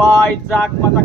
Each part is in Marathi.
बाय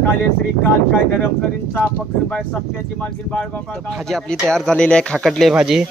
काले श्री काल काय सत्याची मालकीन बाळगाव भाजी आपली तयार झालेली आहे खाकटली भाजी.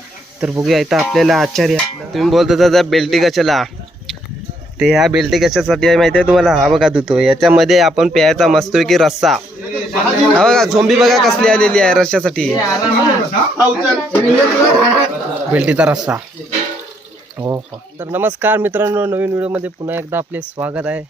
तर बघूया इथं आपल्याला आचार्य तुम्ही बोलत होता बेल्टी कशाला? ते ह्या बेल्टी कशासाठी आहे माहिती आहे तुम्हाला? हा बघा दुतो याच्यामध्ये आपण प्यायचा मस्त की रस्सा. हा बघा झोंबी बघा कसली आलेली आहे रश्श्यासाठी बेल्टीचा रस्सा. हो हो. तर नमस्कार मित्रांनो नवीन व्हिडिओमध्ये पुन्हा एकदा आपले स्वागत आहे.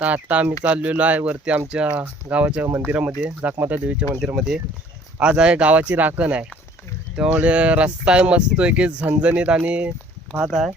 तर आत्ता आम्ही चाललेलो आहे वरती आमच्या गावाच्या मंदिरामध्ये जाकमाता देवीच्या मंदिरामध्ये. आज आहे गावाची राखण आहे. त्यामुळे रस्ता आहे मस्त आहे की झणझणीत आणि भात आहे.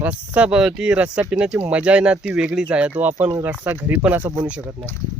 रस्सा ब ती रस्सा पिण्याची मजा आहे ना ती वेगळीच आहे. तो आपण रस्सा घरी पण असं बनवू शकत नाही.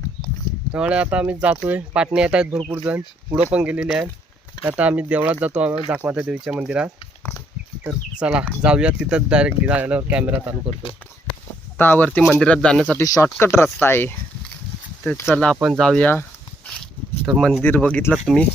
त्यामुळे आता आम्ही जातोय. पाटणे येत आहेत भरपूर जण. पुढं पण गेलेले आहेत. आता आम्ही देवळात जातो आम्ही जाकमाता देवीच्या मंदिरात. तर चला जाऊया. तिथंच डायरेक्ट जायला कॅमेरा चालू करतो त्यावरती मंदिरात जाण्यासाठी शॉर्टकट रस्ता आहे. तर चला आपण जाऊया. तर मंदिर बघितलं तुम्ही.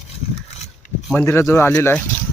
मंदिराजवळ आलेलो आहे.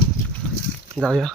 जाऊया.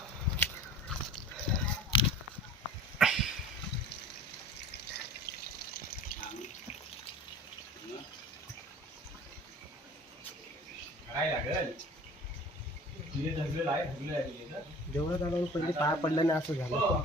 देवळात आल्यावर पहिले पाय पडलं नाही असं झालं.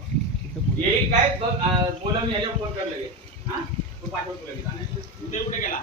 येईल काय? बघ अं, बोला मी याच्यावर फोन कर लगेच. हा? तो पाठवतो लगेच आणायला. उद्या कुठे गेला?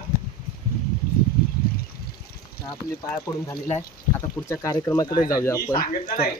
आपले पाया पडून झालेला आहे. आता पुढच्या कार्यक्रमाकडे जाऊया आपण. सांगितलं नाही.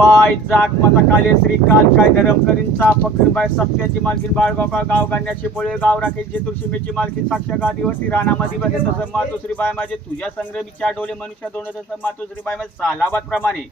बाय जाक माता काले श्री काल काय धरम करींचा फकीर बाय सत्याची मालकीन बाळगाव गाव गाण्याची पोळे गाव राखेल जे तुळशीमेची मालकीन साक्षा गादीवरती रानामध्ये बसे तसं मातोश्री बाय माझे तुझ्या संग्रमीच्या डोले मनुष्य दोन तसं मातोश्री बाय माझे सालाबाद प्रमाणे.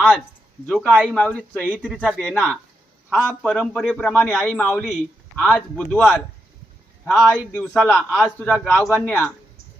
आज जो का आई माऊली चैत्रीचा देना हा परंपरेप्रमाणे आई माऊली आज बुधवार ह्या आई दिवसाला आज तुझ्या गावगान्या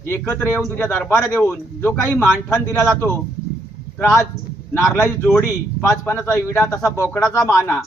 एकत्र येऊन तुझ्या दरबारात येऊन जो काही मानठाण दिला जातो तर आज नारळाची जोडी पाच पानाचा विडा तसा बोकडाचा माना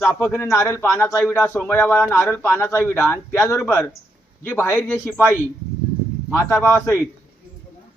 चापकने नारळ पानाचा विडा सोमयावाला नारळ पानाचा विडा आणि त्याचबरोबर जे बाहेर जे शिपाई म्हातारबावासहित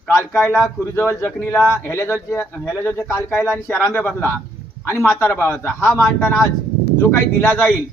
कालकायला खुरीजवळ जखनीला ह्याल्याजवळच्या ह्याल्याजवळच्या कालकायला आणि शरांब्या बसला आणि म्हातारबावाचा हा मानताना आज जो काही दिला जाईल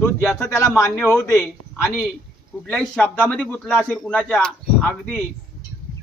तो ज्याचं त्याला मान्य होऊ दे आणि कुठल्याही शब्दामध्ये गुंतला असेल कुणाच्या अगदी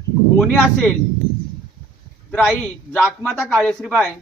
कोणी असेल तर आई जाकमाता काळेश्रीबाई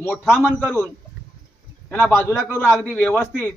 मोठा मन करून त्यांना बाजूला करून अगदी व्यवस्थित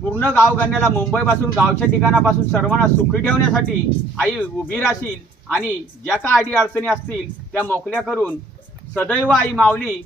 पूर्ण गावगण्याला मुंबईपासून गावच्या ठिकाणापासून सर्वांना सुखी ठेवण्यासाठी आई उभी राहशील आणि ज्या का आडी अडचणी असतील त्या मोकल्या करून सदैव आई माऊली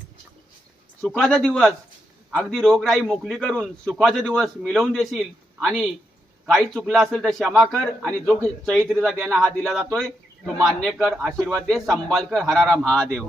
सुखाचा दिवस अगदी रोगराई मोकली करून सुखाचा दिवस मिळवून देशील आणि काही चुकलं असेल तर क्षमा कर आणि जो चैत्रीचा देणा हा दिला जातोय. तो मान्य कर आशीर्वाद दे संभालकर हरारा महादेव.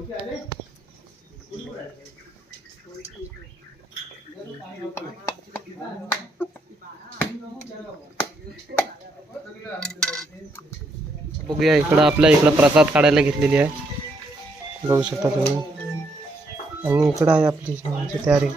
बघूया इकडं आपल्या इकडं प्रसाद काढायला घेतलेली आहे. बघू शकता तुम्ही. आणि इकडं आहे आपली तयारी.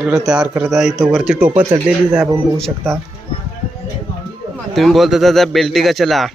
इकडं तयार करत आहे इथं वरती टोपं चढलेलीच आहे आपण बघू शकता. तुम्ही बोलत होता बेल्टी कशाला?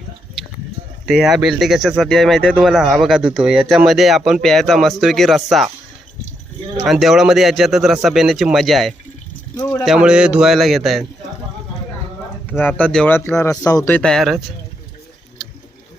ते ह्या बेल्टी कशासाठी आहे माहिती आहे तुम्हाला? हा बघा दुतो याच्यामध्ये आपण प्यायचा मस्त की रस्सा. आणि देवळामध्ये याच्यातच रस्सा पिण्याची मजा आहे. त्यामुळे धुवायला घेत आहेत. तर आता देवळातला रस्सा होतोय तयारच.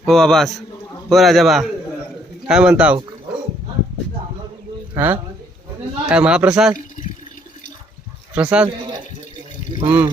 हो आबास हो राजा बा काय म्हणता हो? हां? काय महाप्रसाद? प्रसाद? हम्म.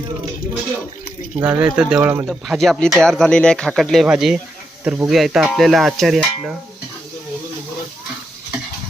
जाऊया इथं देवळामध्ये. भाजी आपली तयार झालेली आहे खाकटली भाजी. तर बघूया इथं आपल्याला आचारी आपलं.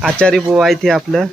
आचारी पोहा आहे ते आपलं.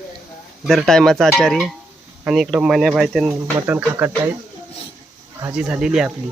दर टायमाचं आचारी. आणि इकडं मण्याबाई ते मटण खाकट आहेत भाजी झालेली आहे आपली.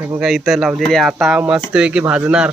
हे बघा इथं लावलेली आहे. आता मस्त आहे की भाजणार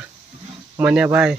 मण्याबाय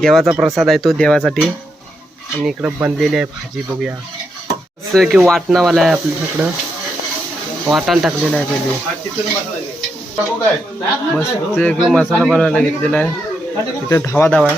देवाचा प्रसाद आहे तो देवासाठी. आणि इकडं बनलेली आहे भाजी बघूया. मस्त की वाटणावाला आहे आपल्याकडं. वाटण टाकलेलं आहे पहिले. मस्त की मसाला बनवायला घेतलेला आहे. इथं धावा धावा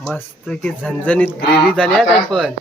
मस्त की झणझणीत ग्रेव्ही झाली आहे काय पण.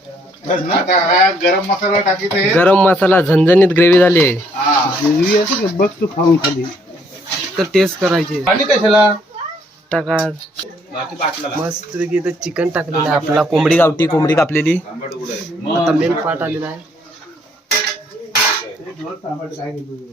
गरम मसाला टाकीत आहे. गरम मसाला झणझणीत ग्रेव्ही झाली आहे. हा. बघ तू खाऊन खाली. तर टेस्ट करायची. कशाला? टाका. मस्त इथं चिकन टाकलेलं आहे आपल्याला कोंबडी गावठी कोंबडी कापलेली. आता मेन पार्ट आलेला आहे.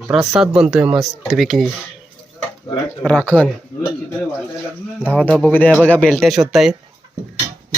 प्रसाद बनतोय मस्तपैकी. राखण. धावा धावा बघू द्या. बघा बेलट्या शोधतायत.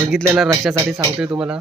बघितलं ना रस्त्यासाठी सांगतोय तुम्हाला.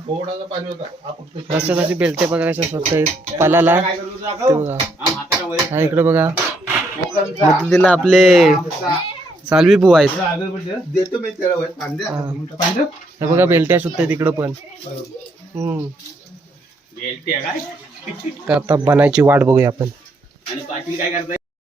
रस्त्यासाठी बेलट्या बघा कशा शोधतायत. पालाला ते बघा. हा इकडे बघा. मधलीला आपले सालवी बुवा आहेत. बघा बेलट्या शोधतायत तिकडं पण. हम्म. तर आता बनायची वाट बघूया आपण.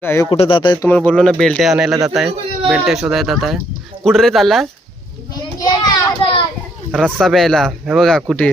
काय हे कुठं जात आहे? तुम्हाला बोललो ना बेल्ट्या आणायला जात आहे. बेल्ट्या शोधायला जात आहे. कुठं रे चालला? रस्सा प्यायला. हे बघा कुठे.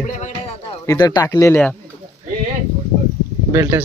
इथं टाकलेल्या. बेल्ट्या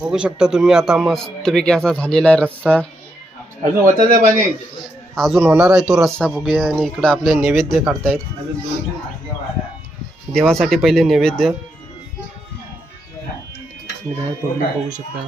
बघू शकता तुम्ही आता मस्तपैकी असा झालेला आहे रस्सा. अजून होणार आहे तो रस्सा बघूया आणि इकडं आपले नैवेद्य काढतायत. देवासाठी पहिले नैवेद्य. बाहेर पब्लिक बघू शकता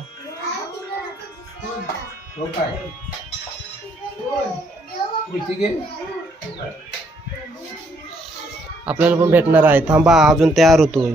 आपल्याला पण भेटणार आहे. थांबा अजून तयार होतोय.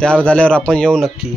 तयार झाल्यावर आपण येऊ नक्की.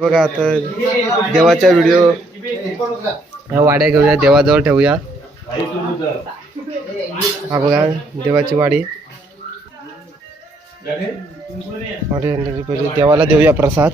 बघा आता देवाच्या व्हिडिओ ह्या वाड्या घेऊया देवाजवळ ठेवूया. हा बघा देवाची वाडी. देवाला देऊया प्रसाद.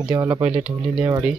देवाला पहिले ठेवलेली आहे वाडी.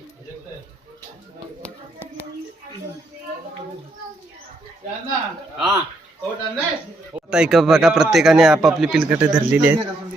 आता एक बघा प्रत्येकाने आपापली पिलकटे धरलेली आहेत.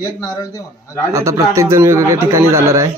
एक नारळ दे मला आता प्रत्येक जण वेगवेगळ्या ठिकाणी जाणार आहे.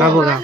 हा बघा.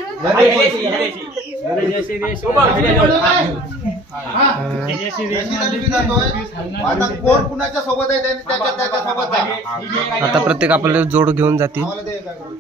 आता कोण कुणाच्या सोबत आहे? त्याने त्याच्या त्याच्या सोबत जा. आता प्रत्येक आपल्याला जोड घेऊन जातील. आम्हाला दे एका करून.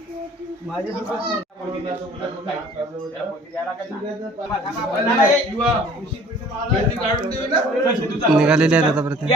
निघालेले आहेत आता प्रत्येक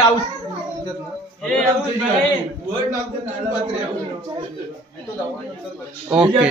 ओके.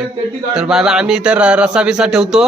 तर बाय आम्ही इथं र- रस्सा बिसा ठेवतो.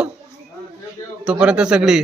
तोपर्यंत सगळी.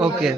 ओके.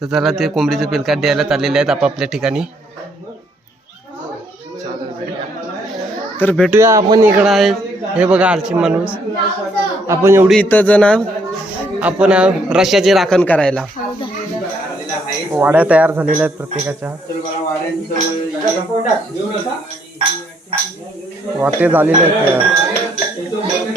तर चला ते कोंबडीचे पिलकाट द्यायला चाललेले आहेत आपापल्या ठिकाणी. तर भेटूया आपण इकडं आहे. हे बघा आलची माणूस. आपण एवढी इथं जण आहोत. आपण आहोत रश्याची राखण करायला. वाड्या तयार झालेल्या आहेत प्रत्येकाच्या. वाटे झालेले आहेत तयार.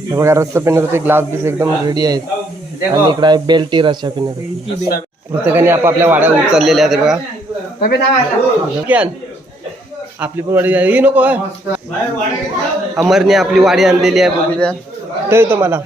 हे बघा रस्सा पिण्यासाठी ग्लास बीस एकदम रेडी आहेत. आणि इकडे आहे बेल्टी रस्सा पिण्यासाठी. प्रत्येकाने आपापल्या वाड्या उचललेल्या आहेत बघा. आपली पण वाडी ही नको. अमरने आपली वाडी आणलेली आहे बघूया ठेवतो मला.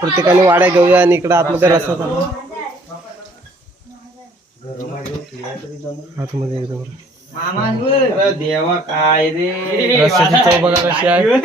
प्रत्येकाने वाड्या घेऊया आणि इकडं आतमध्ये रस्ता चालू आतमध्ये एकदम देवा काय रे? रस्त्याची चव बघा कशी आहे.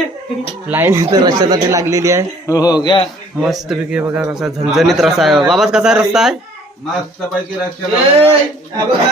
लाईन इथं रस्त्यासाठी लागलेली आहे. हो घ्या. मस्त पैकी बघा कसा झणझणीत रस्ता आहे. बाबाच कसा आहे रस्ता? आहे मस्त पैकी रस्त्याला हे बघा.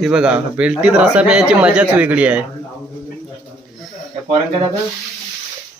हे बघा बेल्टीत रस्सा प्यायची मजाच वेगळी आहे?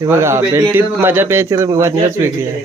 हे बघा बेल्टीत मजा प्यायची मजाच वेगळी आहे.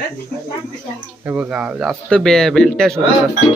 हे बघा जास्त बे बेल्ट्या शोधत असते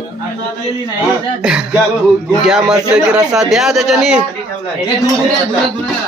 घ्या मस्त पैकी रस्सा द्या त्याच्यानी.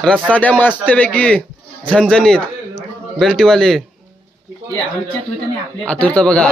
रस्सा द्या मस्त पैकी झणझणीत. बेल्टीवाले. आतुरता बघा.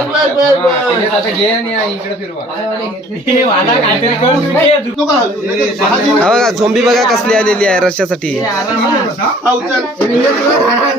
हा बघा. झोंबी बघा कसली आलेली आहे रश्यासाठी हा.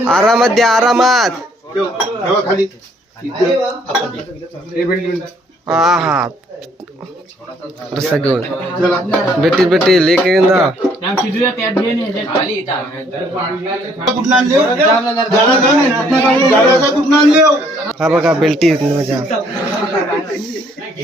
आरामात द्या आरामात. بيٽي بيٽي لي ڪندا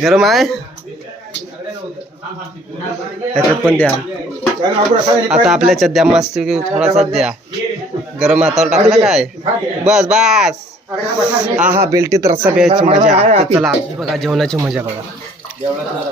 گرم مان ह्याच्यात पण द्या. आता आपल्याच्यात द्या मस्त थोडासा द्या. गरम हातावर टाकला काय? बस बस. हा हा बेल्टीत रस्सा प्यायची मजा. चला बघा जेवणाची मजा बघा.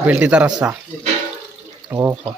बेल्टीचा रस्सा. हो हो.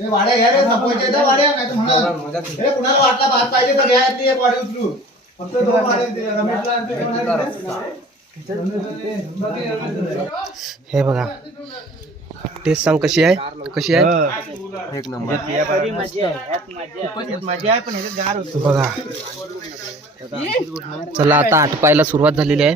हे वाड्या घ्या रे संपवायचे त्या वाड्या नाही तर म्हणा. कुणाला वाटला भात पाहिजे तर घ्या ती वाडी उचलू फक्त दोन वाड्या. रमेशला आणि ते कोणाला दिले? हे बघा. टेस्ट सांग कशी आहे? कशी आहे? एक नंबर. बघा. चला आता आटपायला सुरुवात झालेली आहे.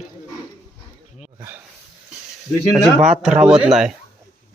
भात राहत नाही.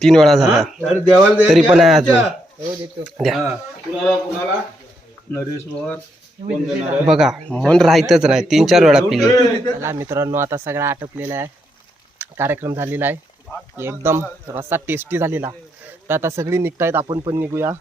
तीन वेळा झाला. तरी पण आहे अजून. द्या. बघा मन राहतच नाही. तीन चार वेळा पिली. चला मित्रांनो आता सगळा आटपलेला आहे. कार्यक्रम झालेला आहे. एकदम रस्सा टेस्टी झालेला. तर आता सगळी निघतायत आपण पण निघूया.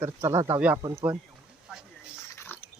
तर चला जाऊया आपण पण.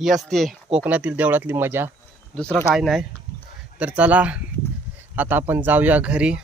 ही असते कोकणातील देवळातली मजा. दुसरं काय नाही. तर चला आता आपण जाऊया घरी.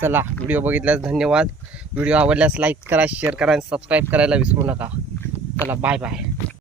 चला व्हिडिओ बघितल्यास धन्यवाद. व्हिडिओ आवडल्यास लाईक करा शेअर करा आणि सबस्क्राईब करायला विसरू नका. चला बाय बाय